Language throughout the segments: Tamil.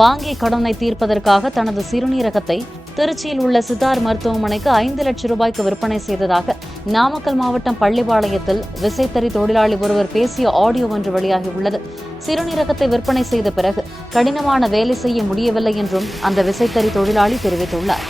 வாங்கிய கடனை தீர்ப்பதற்காக தனது சிறுநீரகத்தை திருச்சியில் உள்ள சித்தார் மருத்துவமனைக்கு ஐந்து லட்சம் ரூபாய்க்கு விற்பனை செய்ததாக நாமக்கல் மாவட்டம் பள்ளிபாளையத்தில் விசைத்தறி தொழிலாளி ஒருவர் பேசிய ஆடியோ ஒன்று வெளியாகியுள்ளது. சிறுநீரகத்தை விற்பனை செய்த பிறகு கடினமான வேலை செய்ய முடியவில்லை என்றும் அந்த விசைத்தறி தொழிலாளி தெரிவித்துள்ளார்.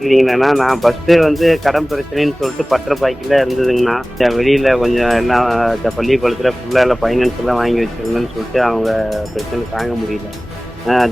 இல்லைங்கண்ணா நான் ஃபஸ்ட்டு வந்து கடன் பிரச்சனைன்னு சொல்லிட்டு பற்ற பாய்க்கில் இருந்ததுங்கண்ணா. வெளியில் கொஞ்சம் எல்லாம் இந்த பள்ளிக்கூடத்தில் ஃபுல்லாக எல்லாம் ஃபைனான்ஸ் எல்லாம் வாங்கி வச்சிருந்தேன்னு சொல்லிட்டு அவங்க பிரச்சனை தாங்க முடியல.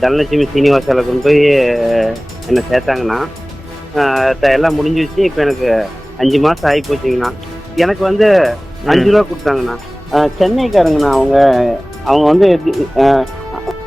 தனலட்சுமி சீனிவாசாவில் கொண்டு போய் என்னை சேர்த்தாங்கண்ணா த- எல்லாம் முடிஞ்சிச்சு இப்போ எனக்கு அஞ்சு மாதம் ஆகி போச்சுங்கண்ணா. எனக்கு வந்து அஞ்சு ரூபா கொடுத்தாங்கண்ணா. சென்னைக்காரங்கண்ணா அவங்க அவங்க வந்து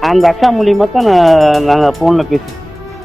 அந்த அக்கா மூலியமாக தான் நான் நாங்கள் ஃபோனில் பேசி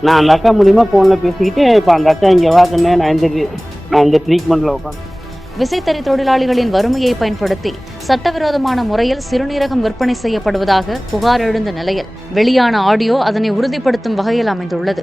நான் அந்த அக்கா மூலியமா ஃபோனில் பேசிக்கிட்டு இப்போ அந்த அக்கா இங்கே வாக்கண்ணே நான் இந்த நான் இந்த ட்ரீட்மெண்ட்டில் உட்காந்து விசைத்தறி தொழிலாளிகளின் வறுமையை பயன்படுத்தி சட்டவிரோதமான முறையில் சிறுநீரகம் விற்பனை செய்யப்படுவதாக புகார் எழுந்த நிலையில் வெளியான ஆடியோ அதனை உறுதிப்படுத்தும் வகையில் அமைந்துள்ளது.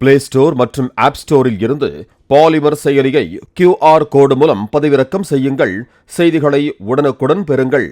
பிளே ஸ்டோர் மற்றும் ஆப் ஸ்டோரில் இருந்து பாலிமர் செயலியை கியூஆர் கோடு மூலம் பதிவிறக்கம் செய்யுங்கள். செய்திகளை உடனுக்குடன் பெறுங்கள்.